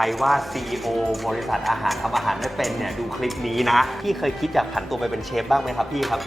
รว่า CEO บริษัทอาหารทำอาหารไม่เป็นเนี่ยดูคลิปนี้นะ พี่เคยคิดอยากผันตัวไปเป็นเชฟบ้างไหมครับพี่ครับ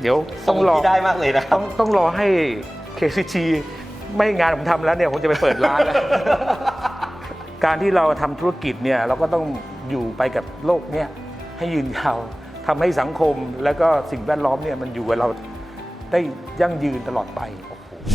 เดี๋ยวต้องรอพี่ได้มากเลยนะต้องต้องรอให้ KCG ไม่งานผมทำแล้วเนี่ยผมจะไปเปิดร้านแล้ว การที่เราทำธุรกิจเนี่ยเราก็ต้องอยู่ไปกับโลกเนี่ยให้ยืนยาวทำให้สังคมและก็สิ่งแวดล้อมเนี่ยมันอยู่กับเราได้ยั่งยืนตลอดไป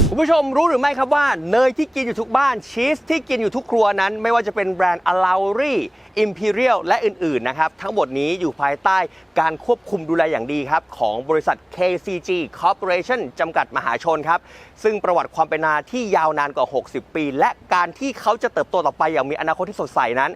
คุณผู้ชมรู้หรือไม่ครับว่าเนยที่กินอยู่ทุกบ้านชีสที่กินอยู่ทุกครัวนั้น ไม่ว่าจะเป็นแบรนด์ a l a u r i Imperial และอื่น ๆ นะครับ ทั้งหมดนี้อยู่ภายใต้การควบคุมดูแลอย่างดีครับ ของบริษัท KCG Corporation จำกัดมหาชนครับ ซึ่งประวัติความเป็นมาที่ยาวนานกว่า 60 ปี และการที่เขาจะเติบโตต่อไปอย่างมีอนาคตที่สดใสนั้น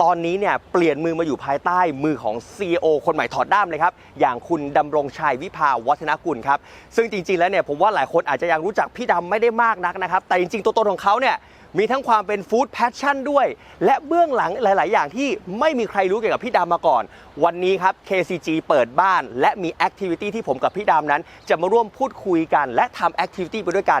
ตอนนี้เนี่ยเปลี่ยนมือมาอยู่ภายใต้มือของ CEO คนใหม่ถอดด้ามเลยครับ อย่างคุณดำรงชัยวิภาวัฒนกุลครับ ซึ่งจริงๆแล้วเนี่ยผมว่าหลายคนอาจจะยังรู้จักพี่ดำไม่ได้มากนักนะครับ แต่จริงๆตัวตนของเขาเนี่ย มีทั้งความเป็นฟู้ดแพชชั่นด้วย และเบื้องหลังหลาย ๆ อย่างที่ไม่มีใครรู้เกี่ยวกับพี่ดำมาก่อน วันนี้ครับ KCG เปิดบ้าน และมีแอคทิวิตี้ที่ผมกับพี่ดำนั้น จะมาร่วมพูดคุยกัน และทำแอคทิวิตี้ไปด้วยกัน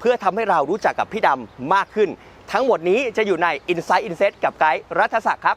เพื่อทำให้เรารู้จักกับพี่ดำมากขึ้น ทั้งหมดนี้จะอยู่ใน Inside Inset กับไกด์รัฐศักดิ์ครับ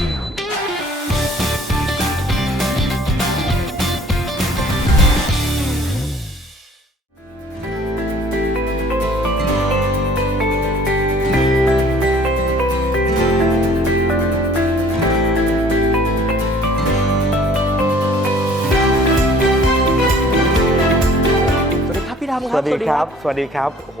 สดีครับพี่ดำครับสวัสดีครับ สวัสดีครับ โอ้โห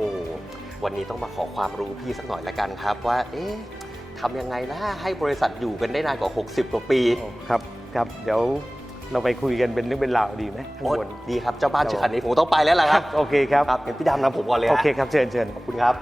วันนี้ต้องมาขอความรู้พี่สักหน่อยละกันครับ ว่า เอ๊ะทำยังไงนะให้บริษัทอยู่กันได้นานกว่า 60 กว่าปีครับ ครับ เดี๋ยวเราไปคุยกันเป็นเรื่องเป็นราวดีไหมข้างโอ้บนดีครับ เจ้าบ้านชื่อขันนี้ผมต้องไปแล้วล่ะครับ โอเคครับครับเดี๋ยวพี่ดำนำผมก่อนเลยโอฮะเคครับ เชิญเชิญขอบคุณครับ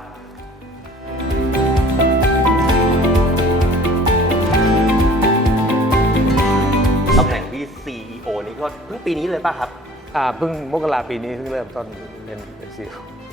ตำแหน่งที่ CEO นี่ก็เพิ่งปีนี้เลยป่ะครับ อ่าเพิ่งมกราปีนี้เพิ่งเริ่มต้นเป็นเป็นซี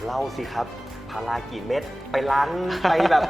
เล่าสิครับ พารากี่เม็ดไปร้าน ไปแบบ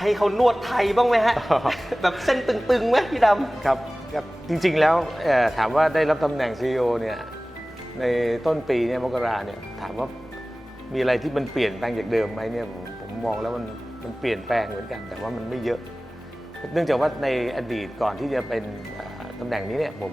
ให้เขานวดไทยบ้างไหมฮะ แบบเส้นตึงๆไหมพี่ดำ ครับครับจริงๆแล้วเอ่อถามว่าได้รับตำแหน่ง CEO เนี่ยในต้นปีเนี่ยมกราเนี่ยถามว่ามีอะไรที่มันเปลี่ยนแปลงจากเดิมไหมเนี่ยผมผมมองแล้วมันมันเปลี่ยนแปลงเหมือนกัน แต่ว่ามันไม่เยอะ เนื่องจากว่าในอดีตก่อนที่จะเป็นเอ่อตำแหน่งนี้เนี่ยผม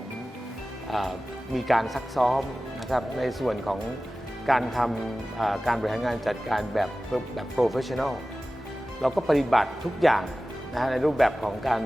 อ่ามีการซักซ้อม นะครับในส่วนของการทำการบริหารงานจัดการแบบแบบโปรเฟชชั่นอลเราก็ปฏิบัติทุกอย่างนะฮะในรูปแบบของการ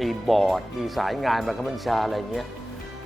มีบอร์ด มีสายงานบังคับบัญชาอะไรเงี้ย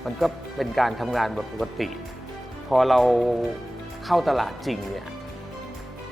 มันก็เป็นการทำงานแบบปกติ พอเราเข้าตลาดจริงเนี่ย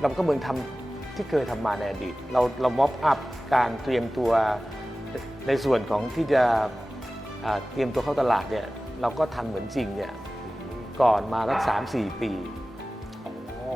เราก็เหมือนทำที่เคยทำมาในอดีต เราเราม็อบอัพการเตรียมตัวในส่วนของที่จะเตรียมตัวเข้าตลาดเนี่ยเราก็ทำเหมือนจริงเนี่ย ก่อนมาสักสามสี่ปี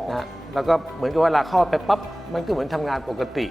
นะฮะแล้วก็เหมือนกับเวลาเข้าไปปั๊บมันก็เหมือนทำงานปกติ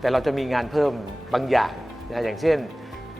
แต่เราจะมีงานเพิ่มบางอย่างนะอย่างเช่น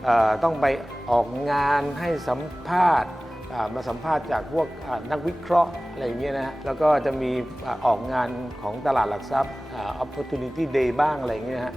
เอ่อต้องไปออกงานให้สัมภาษณ์อ่ามาสัมภาษณ์จากพวกอ่านักวิเคราะห์อะไรอย่างเงี้ยนะฮะแล้วก็จะมีอ่าออกงานของตลาดหลักทรัพย์อ่า opportunity day บ้างอะไรอย่างเงี้ยนะฮะ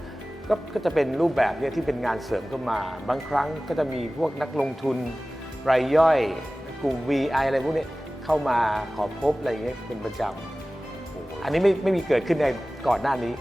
ก็ก็จะเป็นรูปแบบเนี่ยที่เป็นงานเสริมเข้ามา บางครั้งก็จะมีพวกนักลงทุนรายย่อยกลุ่ม VI อะไรพวกเนี้ย เข้ามาขอพบอะไรอย่างเงี้ยเป็นประจำอันนี้ไม่ไม่มีเกิดขึ้นในก่อนหน้านี้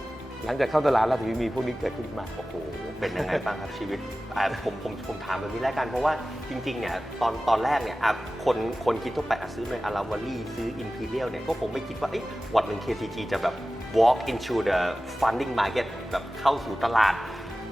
หลังจากเข้าตลาดแล้วถึงมีพวกนี้เกิดขึ้นมา โอ้โห เป็นยังไงบ้างครับชีวิตอ่าผมผมผมถามแบบนี้แล้วกัน เพราะว่าจริงๆเนี่ยตอนตอนแรกเนี่ยอะคนคนคิดทั่วไปอะซื้อในอาราวารีซื้อ Imperial เนี่ยก็คงไม่คิดว่าเอ๊ะวันหนึ่ง KCG จะแบบ walk into the funding market แบบเข้าสู่ตลาด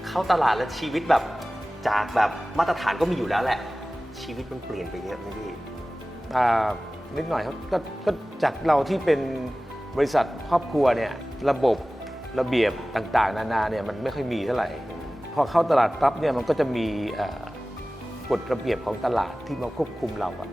เข้าตลาดแล้วชีวิตแบบจากแบบมาตรฐานก็มีอยู่แล้วแหละ ชีวิตมันเปลี่ยนไปเยอะไหมพี่ อ่า นิดหน่อยครับก็ก็จากเราที่เป็นบริษัทครอบครัวเนี่ยระบบระเบียบต่างๆ นานาเนี่ยมันไม่ค่อยมีเท่าไหร่ พอเข้าตลาดปั๊บเนี่ยมันก็จะมีกฎระเบียบของตลาดที่มาควบคุมเราอะ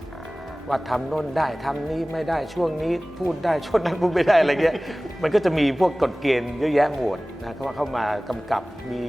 ว่าทำโน่นได้ทำนี้ไม่ได้ช่วงนี้พูดได้ช่วงนั้นพูดไม่ได้อะไรเงี้ยมันก็จะมีพวกกฎเกณฑ์เยอะแยะหมดนะเข้ามาเข้ามากำกับมี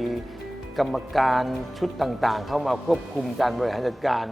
กรรมการชุดต่างๆ เข้ามาควบคุมการบริหารจัดการ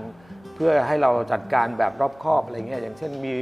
เพื่อให้เราจัดการแบบรอบคอบอะไรเงี้ยอย่างเช่นมี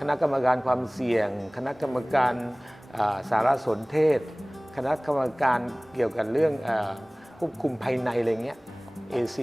คณะกรรมการความเสี่ยง คณะกรรมการอ่าสารสนเทศ คณะกรรมการเกี่ยวกับเรื่องอาควบคุมภายในอะไรเงี้ย AC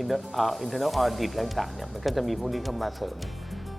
Inter- อ่า internal audit อะไรต่างๆเนี่ยมันก็จะมีพวกนี้เข้ามาเสริม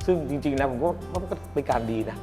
ซึ่งจริงๆแล้วผมก็ว่ามันก็เป็นการดีนะ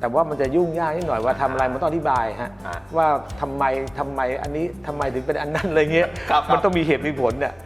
แต่ว่ามันจะยุ่งยากนิดหน่อยว่าทำอะไรมันต้องอธิบายฮะอ่าว่าทำไมทำไมอันนี้ทำไมถึงเป็นอันนั้นอะไรเงี้ยครับมันต้องมีเหตุมีผลเนี่ยเอ่อ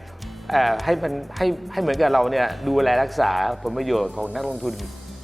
ให้มันให้ให้เหมือนกับเราเนี่ยดูแลรักษาผลประโยชน์ของนักลงทุน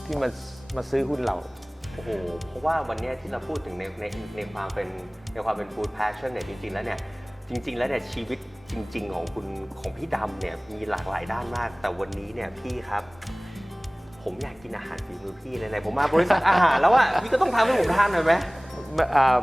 ที่มันมาซื้อหุ้นเรา โอ้โห เพราะว่าวันเนี้ยที่เราพูดถึงในในในความเป็นในความเป็นฟู้ดแพชชั่นเนี่ยจริงๆแล้วเนี่ยจริง ๆ แล้วเนี่ยชีวิตจริง ๆ ของคุณของพี่ดำเนี่ยมีหลากหลายด้านมาก แต่วันนี้เนี่ยพี่ครับ ผมอยากกินอาหารฝีมือพี่เลยไหนๆผมมาบริษัทอาหารแล้วอะพี่ก็ต้องทำให้ผมทานหน่อยไหมอ่า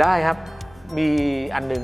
ได้ครับมีอันหนึง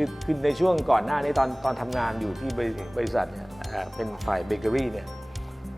คือคือในช่วงก่อนหน้านี้ตอนตอนทำงานอยู่ที่บริบริษัทเนี่ยอ่าเป็นฝ่ายเบเกอรี่เนี่ย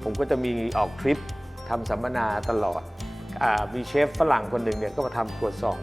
ผมก็จะมีออกทริปทำสัมมนาตลอดอามีเชฟฝรั่งคนหนึ่งเนี่ยก็มาทำครัวซอง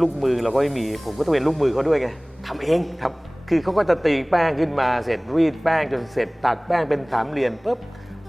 ลูกมือเราก็ไม่มี ผมก็ต้องเป็นลูกมือเขาด้วยไง ทำเองครับคือเขาก็จะตีแป้งขึ้นมาเสร็จรีดแป้งจนเสร็จตัดแป้งเป็นสามเหลี่ยมปุ๊บ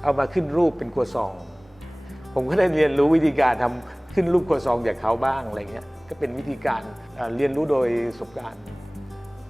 เอามาขึ้นรูปเป็นครัวซอง ผมก็ได้เรียนรู้วิธีการทำขึ้นรูปครัวซองจากเขาบ้างอะไรเงี้ยก็เป็นวิธีการเอ่อเรียนรู้โดยประสบการณ์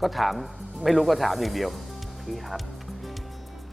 ก็ถามไม่รู้ก็ถามอย่างเดียว พี่ครับ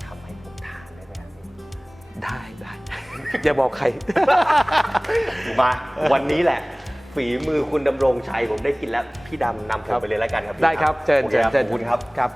ทำให้ผมทานได้ไหมครับพี่ได้ได้อย่าบอกใคร มาวันนี้แหละ ฝีมือคุณดำรงชัยผมได้กินแล้ว พี่ดำนำผมไปเลยแล้วกันครับพี่ได้ครับเชิญโอเชิญครับเชิญขอบคุณครับ ครับ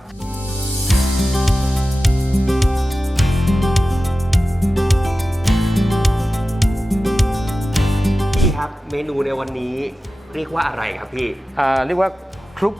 พี่ครับ เมนูในวันนี้เรียกว่าอะไรครับพี่ อ่าเรียกว่าครุก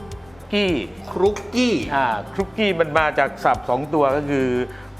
กี้ครุกกี้อ่าครุกกี้มันมาจากศัพท์สองตัวก็คือ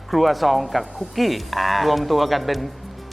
ครัวซองกับคุกกี้ อ่าร รวมตัวกันเป็น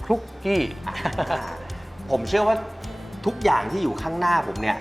ครุกกี้ ผมเชื่อว่าทุกอย่างที่อยู่ข้างหน้าผมเนี่ย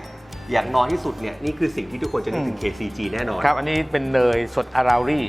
อย่างน้อยที่สุดเนี่ย นี่คือสิ่งที่ทุกคนจะนึกถึงอืม KCG แน่นอน ครับ อันนี้เป็นเนยสดอารารี่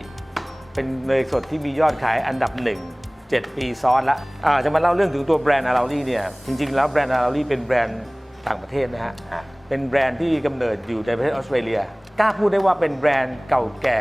เป็นเนยสดที่มียอดขายอันดับหนึ่ง7ปีซ้อนละอ่าจะมาเล่าเรื่องถึงตัวแบรนด์อารารี่เนี่ย จริงๆ แล้วแบรนด์อารารี่เป็นแบรนด์ต่างประเทศนะฮะฮะเป็นแบรนด์ที่กำเนิดอยู่ในประเทศออสเตรเลีย กล้าพูดได้ว่าเป็นแบรนด์เก่าแก่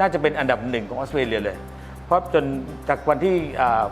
น่าจะเป็นอันดับหนึ่งของออสเตรเลียเลย เพราะจนจากวันที่อ่า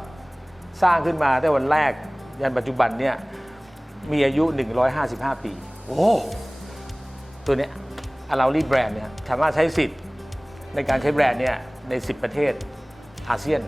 สร้างขึ้นมาแต่วันแรกยันปัจจุบันเนี่ยมีอายุ 155 ปี โอ้ ตัวเนี้ยอาราลี่แบรนด์เนี่ยสามารถใช้สิทธิ์ในการใช้แบรนด์เนี่ยใน 10 ประเทศอาเซียน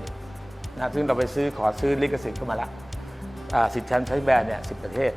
นะซึ่งเราไปซื้อขอซื้อลิขสิทธิ์เข้ามาแล้วอ่าสิทธิ์ชั้นใช้แบรนด์เนี่ยสิประเทศ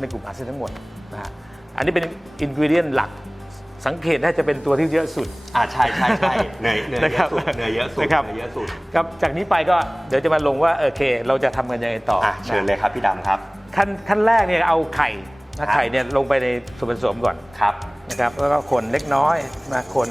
ในกลุ่มอาเซียนทั้งหมดนะฮะอันนี้เป็นอินกิเดียนหลัก สังเกตได้จะเป็นตัวที่เยอะสุด อ่าใช่ใช่ใช่เนยเนยเยนะครัอะบสุดเนยเยอะสุดนะครับเนยเยอะสุดครับจากนี้ไปก็เดี๋ยวจะมาลงว่าโอเค เราจะทำกันยังไงต่ออะเชิญเลยครับพี่ดำครับ ขั้นขั้นแรกเนี่ยเอาไข่นะครับ ไข่เนี่ยลงไปในส่วนผสมก่อน ครับ นะครับแล้วก็คนเล็กน้อยมาคน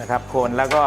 นะครับคนแล้วก็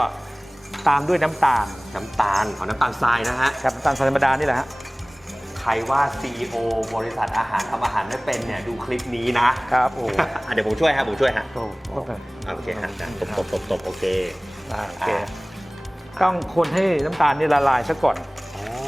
ตามด้วยน้ำตาลน้ำตาลขอน้ำตาลทรายนะฮะ ครับน้ำตาลธรรมดานี่แหละฮะใครว่า CEO บริษัทอาหารทำอาหารไม่เป็นเนี่ยดูคลิปนี้นะครับโอ้อะเดี๋ยวผมช่วยครับผมช่วยฮะโอ้โอเคอะโอเคฮะตบตบตบตบโอเคอ่าโอเค ต้องคนให้น้ำตาลนี่ละลายซะก่อน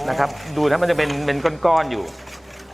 นะครับดูนะมันจะเป็นเป็นก้อนๆอยู่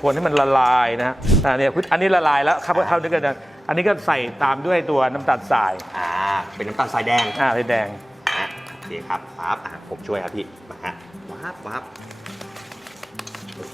คนให้มันละลายนะฮะอ่าเนี่ยอันนี้ละลายแล้วครับเข้าด้วยกันนะอันนี้ก็ใส่ตามด้วยตัวน้ำตาลทรายอ่าเป็นน้ำตาลทรายแดงอ่าสีแดงอะโอเคครับปั๊บอะผมช่วยครับพี่มาฮะวับวับ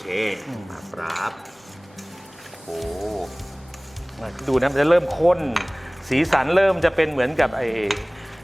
โอเคอืมมาปั๊บโอ้ดูนะมันจะเริ่มข้น สีสันเริ่มจะเป็นเหมือนกับไอ้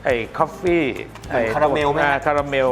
ไอ้คอฟฟี่เหมือนคาราเมลไหมอ่คาราเมล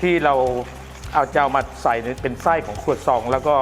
ที่เราเอาจะเอามาใส่ในเป็นไส้ของขวดซองแล้วก็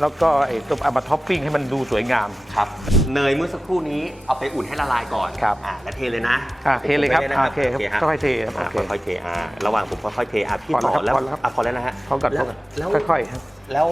แล้วก็ไอ้ตัวเอามาท็อปปิ้งให้มันดูสวยงามครับเนยเมื่อสักครู่นี้เอาไปอุ่นให้ละลายก่อนครับอะแล้วเทเลยนะอะเทเลยครับผมไม่ได้นะอะโอเคครับฮะค่อยๆเทครับอะโอเคค่อยๆเทอ่าระหว่างผมค่อยๆเทอะพี่พอต่แล้วอครับแล้วพอแล้วครับอะพอแล้วนะฮะพอก่อนแล้วพอก่อนแล้วค่อยๆครับ แล้ว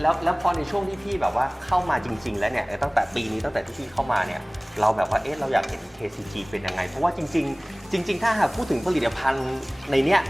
แล้วแล้วพอในช่วงที่พี่แบบว่าเข้ามาจริง ๆ แล้วเนี่ยตั้งแต่ปีนี้ตั้งแต่ที่พี่เข้ามาเนี่ยเราแบบว่าเอ๊ะเราอยากเห็น KCG เป็นยังไง เพราะว่าจริง ๆ จริง ๆ ถ้าหากพูดถึงผลิตภัณฑ์ในเนี้ย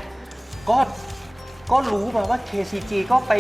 ก็ก็รู้มาว่า KCG ก็ไป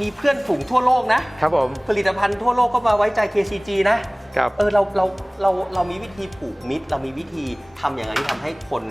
มีเพื่อนฝูงทั่วโลกนะ ครับผม ผลิตภัณฑ์ทั่วโลกก็มาไว้ใจ KCG นะ ครับ เออเราเราเราเรามีวิธีผูกมิตร เรามีวิธีทำอย่างไรที่ทำให้คน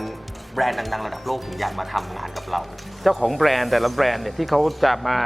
แบรนด์ดังๆ ระดับโลกถึงอยากมาทำงานกับเรา เจ้าของแบรนด์แต่ละแบรนด์เนี่ยที่เขาจะมา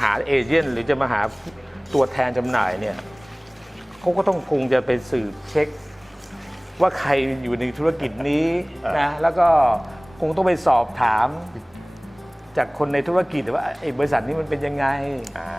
หาเอเจนต์หรือจะมาหาตัวแทนจำหน่ายเนี่ยเขาก็ต้องคงจะไปสืบเช็ค ว่าใครอยู่ในธุรกิจนี้เออนะแล้วก็คงต้องไปสอบถาม จากคนในธุรกิจว่าไอ้บริษัทนี้มันเป็นยังไงอ่า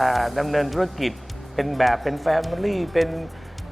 อ่าดำเนินธุรกิจเป็นแบบเป็นแฟมิลี่เป็น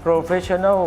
โปรเฟชชั่น a ล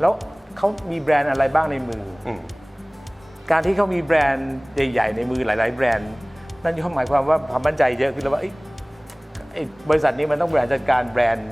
แล้วเขามีแบรนด์อะไรบ้างในมืออืมการที่เขามีแบรนด์ใหญ่ๆในมือหลาย ๆ แบรนด์ นั่นย่อมหมายความว่าความมั่นใจเยอะขึ้นแล้วว่าเอ้ยไอ้บริษัทนี้มันต้องบริหารจัดการแบรนด์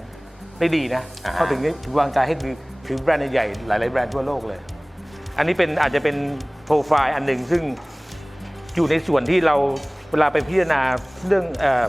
ได้ดีนะอ่าเขาถึงได้ถือวางใจให้ถือถือแบรนด์ใหญ่ๆหลาย ๆ แบรนด์ทั่วโลกเลย อันนี้เป็นอาจจะเป็นโปรไฟล์อันหนึ่งซึ่งอยู่ในส่วนที่เราเวลาไปพิจารณาเรื่องเออ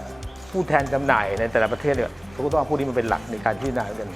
ผู้แทนจำหน่ายในแต่ละประเทศเนี่ยเราก็ต้องเอาผู้นี้มาเป็นหลักในการพิจารณากัน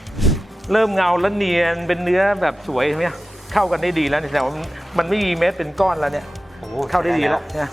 เริ่มเงาแล้วเนียนเป็นเนื้อแบบสวยใช่ไหมเข้ากันได้ดีแล้วเนี่ยแต่ว่ามันมันไม่มีเม็ดเป็นก้อนแล้วเนี่ยโอ้เข้าได้ดีแล้วเนี่ย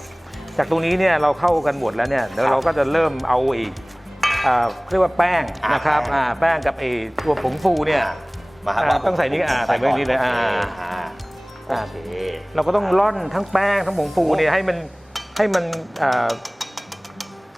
จากตรงนี้เนี่ยเราเข้ากันหมดแล้วเนี่ยเดี๋ยวเราก็จะเริ่มเอาอีกอ่าเรียกว่าแป้งนะครับอ่าแป้งกับไอ้ตัวผงฟูเนี่ยมาครับอ่าต้องใส่นี่อ่าใส่ไว้นี่เลยอ่าโอเคเราก็ต้องร่อนทั้งแป้งทั้งผงฟูเนี่ยให้มันให้มันอ่า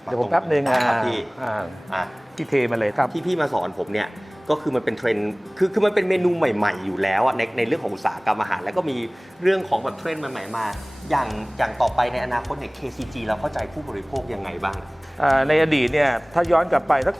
เดี๋ยวผมแป๊บหนึ่งอ่าครับพี่อ่าอะพี่เทมาเลยครับที่พี่มาสอนผมเนี่ย ก็คือมันเป็นเทรนด์คือคือมันเป็นเมนูใหม่ ๆ อยู่แล้วอะในในเรื่องของอุตสาหกรรมอาหาร แล้วก็มีเรื่องของแบบเทรนด์ใหม่ๆมา อย่างอย่างต่อไปในอนาคตเนี่ย KCG เราเข้าใจผู้บริโภคยังไงบ้าง อ่าในอดีตเนี่ยถ้าย้อนกลับไปสัก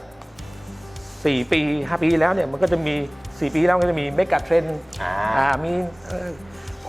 สี่ปีห้าปีที่แล้วเนี่ยมันก็จะมีสี่ปีที่แล้วมันก็จะมีเมกะเทรนด์อ่า อ่ามีเอ่อ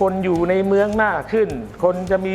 คนอยู่ในเมืองมากขึ้น คนจะมี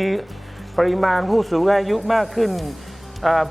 ปริมาณผู้สูงอายุมากขึ้นอ่า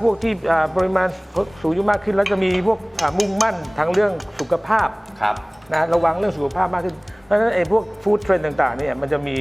พวกที่อ่าปริมาณผู้สูงอายุมากขึ้น แล้วจะมีพวกอ่ามุ่งมั่นทางเรื่องสุขภาพครับนะระวังเรื่องสุขภาพมากขึ้น เพราะฉะนั้นไอ้พวกฟู้ดเทรนด์ต่างๆเนี่ยมันจะมี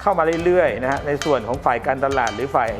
เข้ามาเรื่อยๆนะฮะในส่วนของฝ่ายการตลาดหรือฝ่าย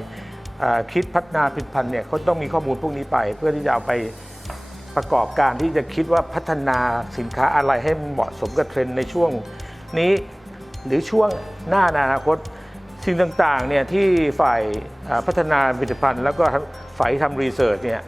อ่าคิดพัฒนาผลิตภัณฑ์เนี่ยเขาต้องมีข้อมูลพวกนี้ไป เพื่อที่จะเอาไปประกอบการที่จะคิดว่าพัฒนาสินค้าอะไรให้มันเหมาะสมกับเทรนด์ในช่วงนี้ หรือช่วงหน้าในอนาคต สิ่งต่างๆเนี่ยที่ฝ่ายอ่าพัฒนาผลิตภัณฑ์ แล้วก็ฝ่ายทำรีเสิร์ชเนี่ย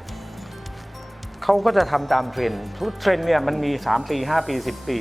เขาก็จะทำตามเทรนด์ทุกเทรนด์เนี่ยมันมี 3 ปี 5 ปี 10 ปี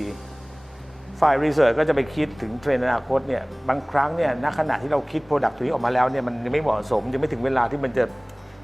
ฝ่ายรีเสิร์ชก็จะไปคิดถึงเทรนด์อนาคตเนี่ยบางครั้งเนี่ยณขณะที่เราคิดโปรดักต์ตัวนี้ออกมาแล้วเนี่ยมันยังไม่เหมาะสมยังไม่ถึงเวลาที่มันจะ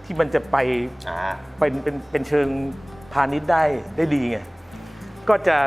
ที่มันจะไปอ่าเป็นเป็นเป็นเชิงพาณิชย์ได้ได้ดีไงก็จะ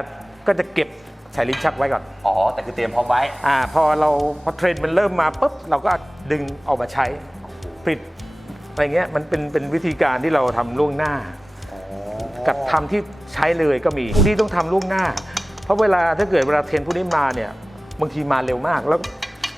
ก็จะเก็บ ใส่ลิ้นชักไว้ก่อน อ๋อ แต่คือเตรียมพร้อมไว้ อ่าพอเราพอเทรนด์มันเริ่มมาปุ๊บเราก็ดึงออกมาใช้ผลิตอะไรเงี้ยมันเป็นเป็นวิธีการที่เราทำล่วงหน้า กับทำที่ใช้เลยก็มีพวกที่ต้องทำล่วงหน้า เพราะเวลาถ้าเกิดเวลาเทรนด์พวกนี้มาเนี่ยบางทีมาเร็วมากแล้ว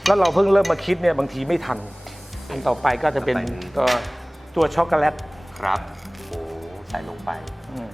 แล้วเราเพิ่งเริ่มมาคิดเนี่ยบางทีไม่ทัน อันต่อไปก็จะเป็นจะเป็นตัวตัวช็อกโกแลตครับ โอ้ ใส่ลงไป อืม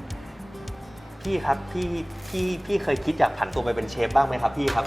พี่ครับ พี่พี่พี่เคยคิดอยากผันตัวไปเป็นเชฟบ้างไหมครับพี่ครับ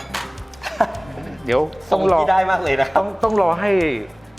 เดี๋ยวต้ต้อองงรอที่ได้มากเลยนะครัต้บ องต้องรอให้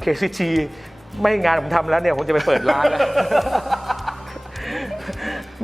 KCG ไม่งานผมทำแล้วเนี่ยผมจะไปเปิดร้านแล้ว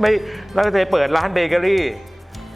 ไม่แล้วก็จะไปเปิดร้านเบเกอรี่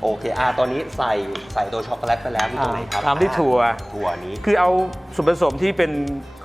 โอเคอ่าตอนนี้ใส่ใส่ตัวช็อกโกแลตไปแล้วมีตรงไหนครับตามที่ถั่ว ถั่วนี้คือเอาส่วนผสมที่เป็น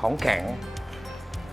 ของแข็ง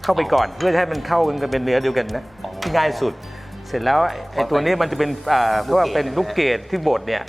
เข้าไปก่อน เพื่อให้มันเข้ากันเป็นเนื้อเดียวกันนะอ๋อที่ง่ายสุดเส ร็จแล้วไอ้ไอ้ตัวนี้มันจะเป็นอ่าเพราะว่าเป็นลูกเกดที่บดเนี่ย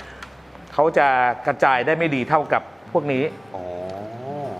เขาจะกระจายได้ไม่ดีเท่ากับพวกนี้ อ๋อ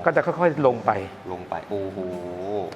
ก็จะค่อยๆลงไป ลงไปโอ้โห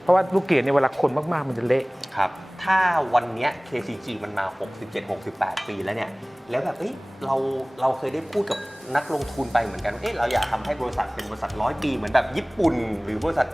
เพราะว่าลูกเกดเนี่ยเวลาคนมากๆมันจะเละ ครับ ถ้าวันเนี้ย KCG มันมา 67 68 ปีแล้วเนี่ย แล้วแบบเอ้ยเราเราเคยได้พูดกับนักลงทุนไปเหมือนกันว่าเอ้ยเราอยากทำให้บริษัทเป็นบริษัทร้อยปีเหมือนแบบญี่ปุ่น หรือบริษัท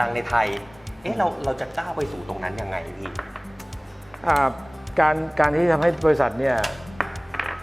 ดัง ๆ ในไทย เอ๊ะเราเราจะก้าวไปสู่ตรงนั้นยังไงพี่ อ่า การการที่ทำให้บริษัทเนี่ย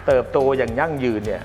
เติบโตอย่างยั่งยืนเนี่ย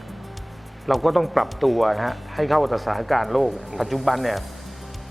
เราก็ต้องปรับตัวนะฮะให้เข้ากับสถานการณ์โลก ปัจจุบันเนี่ย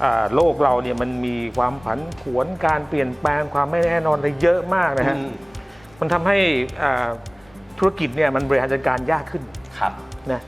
อ่าโลกเราเนี่ยมันมีความผันผวนการเปลี่ยนแปลงความไม่แน่นอนอะไรเยอะมากนะฮะอืมมันทำให้อ่าธุรกิจเนี่ยมันบริหารจัดการยากขึ้นครับนะ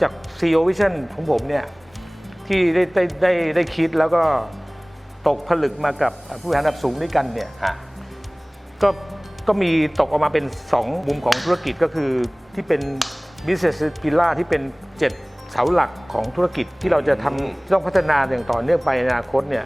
จาก CEO Vision ของผมเนี่ยที่ได้ได้ได้ได้คิดแล้วก็ตกผลึกมากับผู้บริหารระดับสูงด้วยกันเนี่ยฮะก็ ก็มีตกออกมาเป็น 2 มุมของธุรกิจก็คือที่เป็น business pillar ที่เป็น 7 เสาหลักของธุรกิจที่เราจะทอืมำต้องพัฒนาอย่างต่อเนื่องไปในอนาคตเนี่ย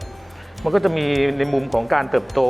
มันก็จะมีในมุมของการเติบโต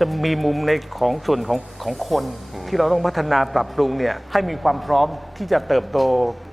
จะมีมุมในของส่วนของของคนที่เราต้องพัฒนาปรับปรุงเนี่ยให้มีความพร้อมที่จะเติบโต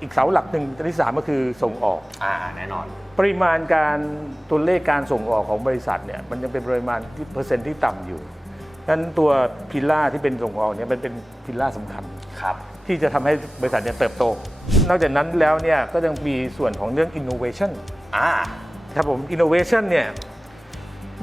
อีกเสาหลักหนึ่งอันที่สามก็คือส่งออกอ่าแน่นอน ปริมาณการตัวเลขการส่งออกของบริษัทเนี่ยมันยังเป็นปริมาณที่เปอร์เซ็นต์ที่ต่ำอยู่ ดังนั้นตัวพิลล่าที่เป็นส่งออกเนี่ยมันเป็นพิลล่าสำคัญ ครับ ที่จะทำให้บริษัทเนี่ยเติบโต นอกจากนั้นแล้วเนี่ยก็ยังมีส่วนของเรื่อง innovation อ่า ครับผม innovation เนี่ย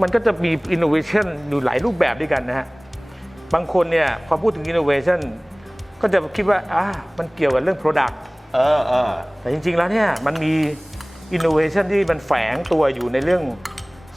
มันก็จะมี innovation อยู่หลายรูปแบบด้วยกันนะฮะ บางคนเนี่ยพอพูดถึง innovation ก็จะคิดว่าอ่ามันเกี่ยวกับเรื่อง product เออเออ แต่จริง ๆ แล้วเนี่ยมันมี innovation ที่มันแฝงตัวอยู่ในเรื่อง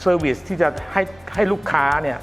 เซอร์วิสที่จะให้ให้ลูกค้าเนี่ย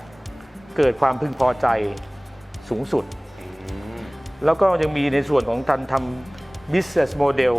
เกิดความพึงพอใจสูงสุด แล้วก็ยังมีในส่วนของการทำ business model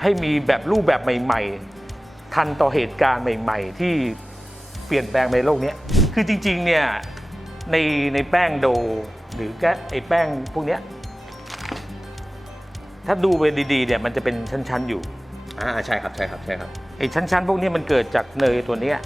ให้มีแบบรูปแบบใหม่ ๆ ทันต่อเหตุการณ์ใหม่ ๆ ที่เปลี่ยนแปลงในโลกเนี้ยคือจริง ๆ เนี่ยในในแป้งโด หรือแกไอแป้งพวกเนี้ยถ้าดูไปดีๆเนี่ยมันจะเป็นชั้น ๆ อยู่ อ่าใช่ครับใช่ครับใช่ครับไอ้ชั้น ๆ พวกนี้มันเกิดจากเนยตัวเนี้ย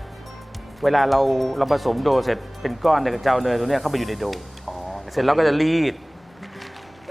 เวลาเราเราผสมโดเสร็จเป็นก้อนเนี่ยก็จะเอาเนยตัวเนี้ยเข้าไปอยู่ในโด อ๋อเสร็จแล้วก็จะรีด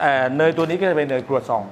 เอ่อเนยตัวนี้ก็จะเป็นเนยครัวซอง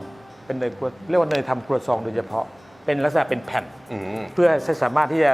เป็นเนยครัวเรียกว่าเนยทำครัวซองโดยเฉพาะ เป็นลักษณะเป็นแผ่น อืมเพื่อให้สามารถที่จะ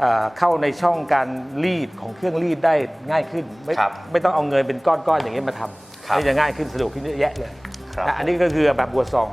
เอ่อเข้าในช่องการรีดของเครื่องรีดได้ง่ายขึ้น ไม่ครับไม่ต้องเอาเงินเป็นก้อนๆอย่างนี้มาทครับำนี่จะง่ายขึ้นสะดวกขึ้นเยอะแยะเลยครับ นะอันนี้ก็คือแบบครัวซอง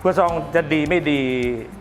ครัวซองจะดีไม่ดี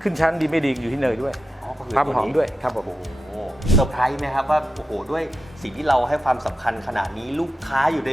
ขึ้นชั้นดีไม่ดีอยู่ที่เนยด้วย อ๋อก็คือความตัวหอมนี้ด้วยครับผม โอ้โห เซอร์ไพรส์ไหมครับว่าโอ้โหด้วยสิ่งที่เราให้ความสำคัญขนาดนี้ลูกค้าอยู่ใน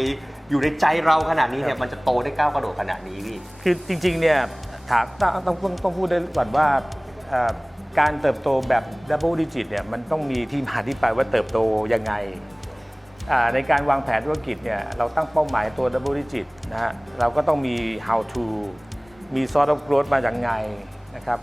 อยู่ในใจเราขนาดนี้เนี่ยมันจะโตได้ก้าวกระโดดขนาดนี้พี่ คือจริงๆเนี่ยถามต้องต้องต้องพูดได้ก่อนว่าเอ่อการเติบโตแบบดับเบิลดิจิตเนี่ยมันต้องมีที่มาที่ไปว่าเติบโตยังไงอ่าในการวางแผนธุรกิจเนี่ยเราตั้งเป้าหมายตัวดับเบิลดิจิตนะฮะเราก็ต้องมี how to มี sort of growth มาจากไงนะครับ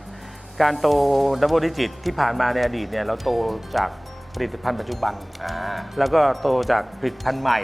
การโตดับเบิลดิจิตที่ผ่านมาในอดีตเนี่ยเราโตจากผลิตภัณฑ์ปัจจุบัน อ่า แล้วก็โตจากผลิตภัณฑ์ใหม่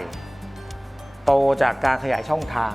โตจากการขยายช่องทาง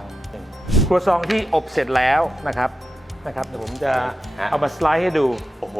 ครัวซองที่อบเสร็จแล้วนะครับนะครับเดี๋ยวผมจะฮะ เอามาสไลด์ให้ดูโอ้โห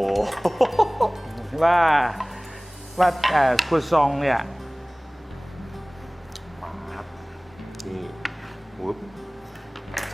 ว่าว่าเอ่อครัวซองเนี่ยมาครับนี่วุ๊บ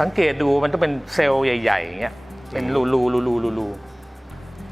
สังเกตดูมันต้องเป็นเซลล์ใหญ่ๆอย่างเงี้ยเป็นรูรูรูรูรูรู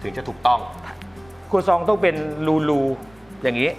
ถึงจะถูกต้องครัวซองต้องเป็นรูรูอย่างนี้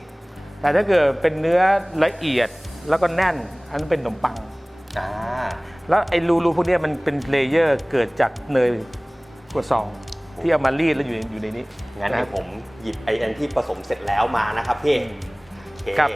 แต่ถ้าเกิดเป็นเนื้อละเอียดแล้วก็แน่น อันนั้นเป็นขนมปัง อ่าแล้วไอ้รูรูพวกเนี้ยมันเป็นเลเยอร์เกิดจากเนยครัวซอง ที่เอามารีดแล้วอยู่ในอยู่ในนี้งั้นนะเดี๋ยวผมหยิบไอแอนที่ผสมเสร็จแล้วมานะครับพี่โอเคครับ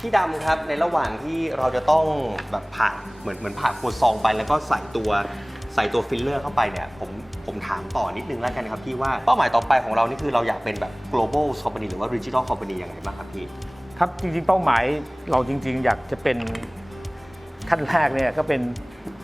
พี่ดำครับในระหว่างที่เราจะต้องแบบผ่านเหมือนเหมือนผ่านครัวซองไปแล้วก็ใส่ตัว ใส่ตัวฟิลเลอร์เข้าไปเนี่ยผมผมถามต่อนิดนึงแล้วกันครับพี่ว่าเป้าหมายต่อไปของเรานี่คือเราอยากเป็นแบบ global company หรือว่า regional company ยังไงบ้างครับพี่ ครับจริงๆเป้าหมายเราจริง ๆ อยากจะเป็นขั้นแรกเนี่ยก็เป็น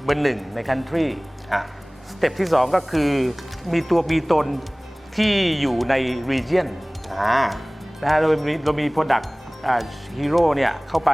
เบอร์หนึ่งในคันทรีอะ สเต็ปที่ 2 ก็คือมีตัวมีตนที่อยู่ใน region อ่า นะฮะเรามีเรามี product ฮีโร่เนี่ยเข้าไป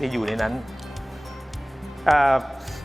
จะอยู่ในนั้นอ่า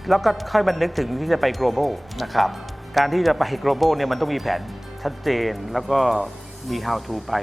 แล้วก็ค่อยมานึกถึงที่จะไป global นะครับ การที่จะไป global เนี่ยมันต้องมีแผนชัดเจนแล้วก็มี how to ไป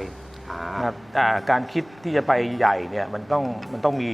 อ่านะครับอ่าการคิดที่จะไปใหญ่เนี่ยมันต้องมันต้องมี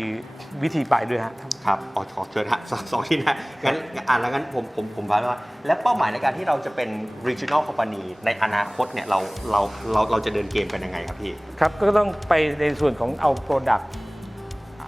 วิธีไปด้วยฮะ ครับอ๋อขอเชิญฮะสองสองที่นะงั้นอ่านแล้วงั้นผมผมผมว่าและเป้าหมายในการที่เราจะเป็น regional company ในอนาคตเนี่ยเราเราเราเราจะเดินเกมกันยังไงครับพี่ ครับก็ต้องไปในส่วนของเอา Product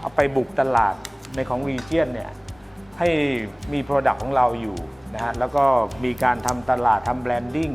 เอาไปบุกตลาดในของ Region เนี่ย ให้มี Product ของเราอยู่นะฮะแล้วก็มีการทำตลาดทำแบรนดิ้ง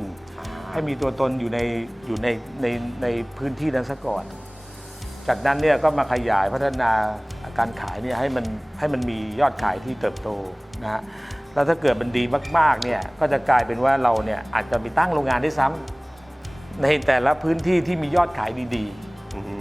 ให้มีตัวตนอยู่ในอยู่ในในในพื้นที่นั้นซะก่อน จากนั้นเนี่ยก็มาขยายพัฒนาการขายเนี่ยให้มันให้มันมียอดขายที่เติบโตนะฮะแล้วถ้าเกิดมันดีมากๆเนี่ยก็จะกลายเป็นว่าเราเนี่ยอาจจะไปตั้งโรงงานได้วยซ้ำในแต่ละพื้นที่ที่มียอดขายดี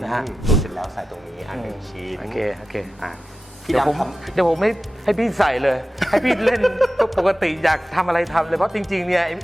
นะฮะดูเสร็จแล้วใส่ตรงนี้ๆอันหนึ่งชิ้นโอเคโอเค อะ พี่เดี๋ยวผมดำทำ เดี๋ยวผมให้ให้พี่ใส่เลย ให้พี่เล่น ปกติอยากทำอะไรทำเลยเพราะจริงๆเนี่ยไอ้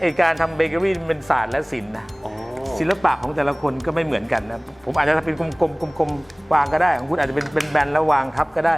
ไอการทำเบเกอรี่มันเป็นศาสตร์และศิลป์นะอ๋อ ศิลปะของแต่ละคนก็ไม่เหมือนกันนะผมอาจจะเป็นกลมๆกลมๆวางก็ได้ ของคุณอาจจะเป็นเป็นแบนแล้ววางทับก็ได้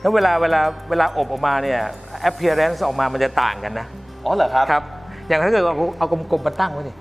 แล้วเวลาเวลาเวลาอบออกมาเนี่ย appearance ออกมามันจะต่างกันนะ อ๋อเหรอครับ ครับ อย่างถ้าเกิดเอาเอากลมๆมาตั้งไว้สิ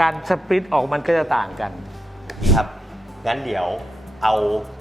การสปริตออกมันก็จะต่างกันพี่ครับ งั้นเดี๋ยว เอา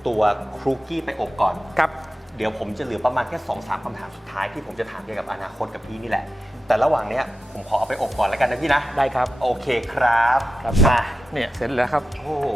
ตัวครุกกี้ไปอบก่อน ครับ เดี๋ยวผมจะเหลือประมาณแค่2อสามคำถามสุดท้ายที่ผมจะถามเกี่ยวกับอนาคตกับพี่นี่แหละ แต่ระหว่างเนี้ยผมขอเอาไปอบก่อนแล้วกันนะพี่นะ ได้ครับ โอเคครับครับมาเนี่ยเสร็จแล้วครับ โอ้โห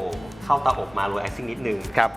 เข้าเตาอบมาโรยไอซิ่งนิดนึง ครับ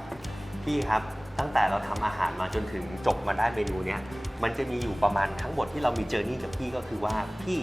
พี่ครับตั้งแต่เราทำอาหารมาจนถึงจบมาได้เมนูเนี้ยมันจะมีอยู่ประมาณทั้งหมดที่เรามีเจอร์นี่กับพี่ก็คือว่าพี่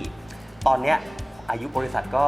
ตอนเนี้ยอายุบริษัทก็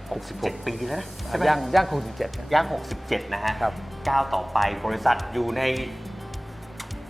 67 ปีแล้วนะใช่ไหมย่างย่างคงสิบเจ็ดย่าง 67 นะฮะครับ ก้าวต่อไปบริษัทอยู่ใน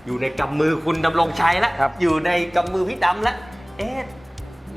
อยู่ในกำมือคุณดำรงชัยแล้วครับ อยู่ในกำมือพี่ดำแล้วเอ๊ะ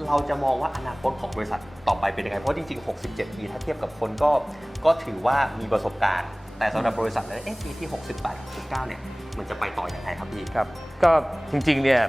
เราจะมองว่าอนาคตของบริษัทต่อไปเป็นยังไงเพราะจริง ๆ 67 ปีถ้าเทียบกับคนก็ก็ถือว่ามีประสบการณ์ แต่สำหรับบริษัทแล้วเอ๊ะปีที่ 68 69 เนี่ย มันจะไปต่ออยังไงครับพี่ ครับ ก็จริงๆเนี่ย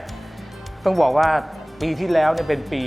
ต้องบอกว่าปีที่แล้วเนี่ยเป็นปี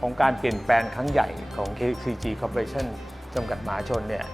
ของการเปลี่ยนแปลงครั้งใหญ่ของ KCG Corporation จำกัดมหาชนเนี่ย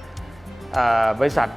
เอ่อบริษัท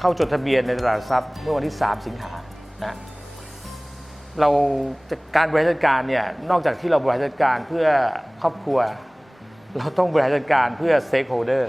เข้าจดทะเบียนในตลาดหลักทรัพย์เมื่อวันที่ 3 สิงหานะเราจะการบริหารจัดการเนี่ยนอกจากที่เราบริหารจัดการเพื่อครอบครัว เราต้องบริหารจัดการเพื่อ stakeholder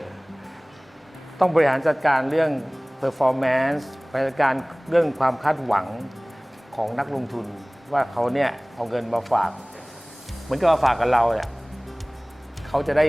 ต้องบริหารจัดการเรื่อง performance บริหารจัดการเรื่องความคาดหวังของนักลงทุนว่าเขาเนี่ยเอาเงินมาฝาก เหมือนกับมาฝากกับเราเนี่ยเขาจะได้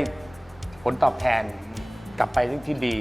ผลตอบแทนกลับไปที่ดี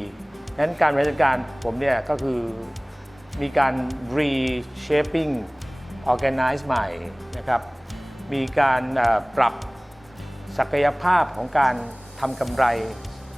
นั้นการบริหารจัดการผมเนี่ยก็คือมีการ reshaping organize ใหม่นะครับ มีการเอ่อปรับศักยภาพของการทำกำไร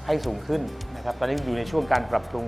ให้สูงขึ้นนะครับ ตอนนี้อยู่ในช่วงการปรับปรุง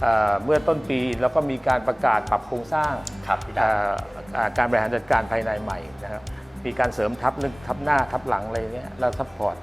เอ่อเมื่อต้นปีแล้วก็มีการประกาศปรับโครงสร้างครับพี่ดาเอ่อเอ่อการบริหารจัดการภายในใหม่นะครับ มีการเสริมทับเรื่องทับหน้าทับหลังอะไรเนี้ยแล้วซัพพอร์ต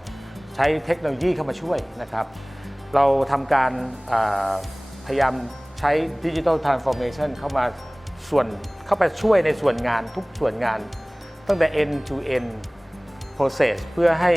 ใช้เทคโนโลยีเข้ามาช่วยนะครับ เราทำการพยายามใช้ดิจิทัลทรานส์ฟอร์เมชันเข้ามาส่วนเข้าไปช่วยในส่วนงานทุกส่วนงาน ตั้งแต่ end to end process เพื่อให้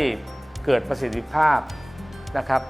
เกิดประสิทธิภาพนะครับ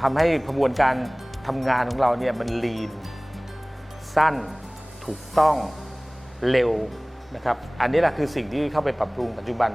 ทำให้กระบวนการทำงานของเราเนี่ยมัน lean สั้นถูกต้องเร็วนะครับ อันนี้แหละคือสิ่งที่เข้าไปปรับปรุงปัจจุบัน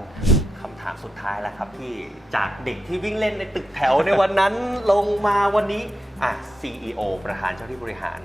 ถามสุดท้ายแล้วครับพี่จากเด็กที่วิ่งเล่นในตึกแถวในวันนั้นลงมาวันนี้อะ CEO ประธานเจ้าที่บริหาร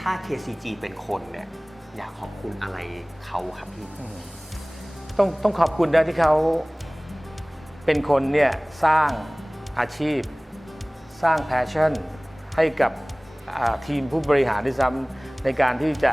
ถ้า KCG เป็นคนเนี่ยอยากขอบคุณอะไรเขาครับพี่ต้องต้องขอบคุณนะที่เขาเป็นคนเนี่ยสร้างอาชีพ สร้างแพชชั่น ให้กับทีมผู้บริหารที่ซ้ำในการที่จะ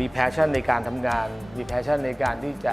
มีแพชชั่นในการทำงาน มีแพชชั่นในการที่จะ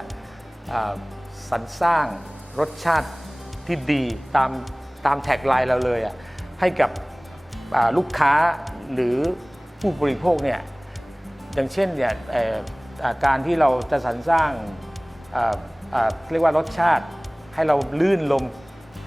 สรรสร้างรสชาติที่ดีตามตามแท็กไลน์เราเลยอะให้กับลูกค้าหรือผู้บริโภคเนี่ยอย่างเช่นเนี่ยการที่เราจะสรรสร้างเรียกว่ารสชาติให้เราลื่นลม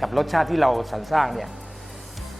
กับรสชาติที่เราสรรสร้างเนี่ย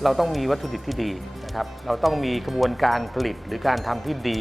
เราต้องมีวัตถุดิบที่ดีนะครับ เราต้องมีกระบวนการผลิตหรือการทำที่ดี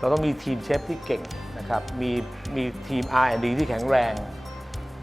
เราต้องมีทีมเชฟที่เก่งนะครับ มีมีทีม R&D ที่แข็งแรง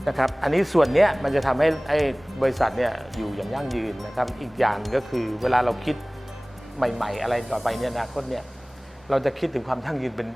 นะครับอันนี้ส่วนนี้มันจะทำให้ไอ้บริษัทเนี่ยอยู่อย่างยั่งยืนนะครับอีกอย่างก็คือเวลาเราคิดใหม่ ๆ อะไรต่อไปเนี่ยอนาคตเนี่ยเราจะคิดถึงความยั่งยืนเป็น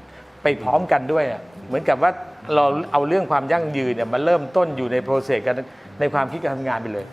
ไปพร้อมกันด้วยเหมือนกับว่าเราเอาเรื่องความยั่งยืนเนี่ยมาเริ่มต้นอยู่ในโปรเซสกันในความคิดการทำงานไปเลย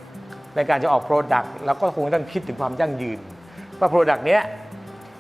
ในการจะออกโปรดักต์เราก็คงต้องคิดถึงความยั่งยืนว่าโปรดักต์เนี้ย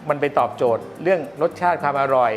มันไปตอบโจทย์เรื่องรสชาติความอร่อย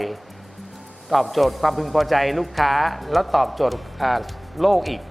ตอบโจทย์ความพึงพอใจลูกค้า แล้วตอบโจทย์ โลกอีก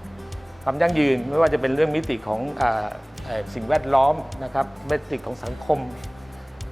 ความยั่งยืนไม่ว่าจะเป็นเรื่องมิติของอาเอ่อสิ่งแวดล้อมนะครับมิติของสังคม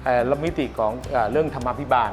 เอ่อและมิติของเออเรื่องธรรมาภิบาล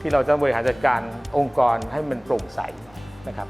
ที่เราจะบริหารจัดการองค์กรให้มันโปร่งใสนะครับ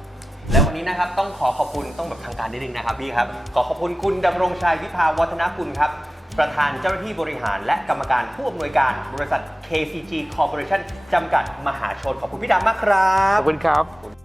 และวันนี้นะครับต้องขอขอบคุณต้องแบบทางการนิดนึงนะครับพี่ครับ ขอขอบคุณคุณดำรงชัยวิภาวัฒนกุลครับ ประธานเจ้าหน้าที่บริหารและกรรมการผู้อำนวยการบริษัท KCG Corporation จำกัดมหาชนขอบคุณพี่ดำมากครัขบอบคุณครับ